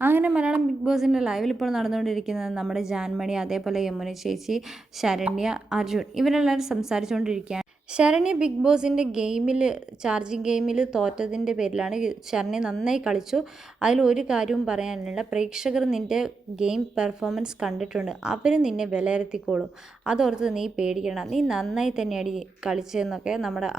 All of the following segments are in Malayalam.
അങ്ങനെ മലയാളം ബിഗ് ബോസിന്റെ ലൈവിൽ ഇപ്പോൾ നടന്നുകൊണ്ടിരിക്കുന്നത് നമ്മുടെ ജാൻമണി അതേപോലെ യമുന ചേച്ചി ശരണ്യ അർജുൻ ഇവരെല്ലാവരും സംസാരിച്ചുകൊണ്ടിരിക്കുകയാണ്. ശരണ്യ ബിഗ് ബോസിന്റെ ഗെയിമിൽ ചാർജിങ് ഗെയിമിൽ തോറ്റതിന്റെ പേരിലാണ് ശരണ്യ നന്നായി കളിച്ചു. അതിൽ ഒരു കാര്യവും പറയാനില്ല. പ്രേക്ഷകർ നിന്റെ ഗെയിം പെർഫോമൻസ് കണ്ടിട്ടുണ്ട്. അവർ നിന്നെ വിലയിരുത്തിക്കോളും. അതോർത്ത് നീ പേടിക്കണം നീ നന്നായി തന്നെയാണ് കളിച്ചതെന്നൊക്കെ നമ്മുടെ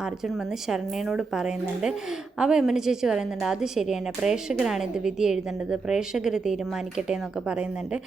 അർജുൻ വന്ന് ശരണ്യനോട് പറയുന്നുണ്ട്. അപ്പോൾ എമ്മന ചേച്ചി പറയുന്നുണ്ട് അത് ശരിയാണ് പ്രേക്ഷകരാണ് ഇത് വിധി എഴുതേണ്ടത്. പ്രേക്ഷകർ തീരുമാനിക്കട്ടെ എന്നൊക്കെ പറയുന്നുണ്ട്.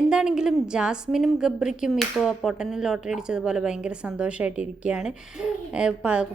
എന്താണെങ്കിലും ജാസ്മിനും ഗബ്രിക്കും ഇപ്പോൾ പൊട്ടനിൽ ലോട്ടറി അടിച്ചതുപോലെ ഭയങ്കര സന്തോഷമായിട്ടിരിക്കുകയാണ്.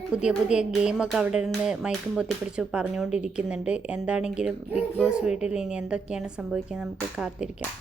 പുതിയ പുതിയ ഗെയിമൊക്കെ അവിടെ ഇരുന്ന് മൈക്കും പൊത്തിപ്പിടിച്ച് പറഞ്ഞുകൊണ്ടിരിക്കുന്നുണ്ട്. എന്താണെങ്കിലും ബിഗ് ബോസ് വീട്ടിൽ ഇനി എന്തൊക്കെയാണ് സംഭവിക്കുന്നത് നമുക്ക് കാത്തിരിക്കാം.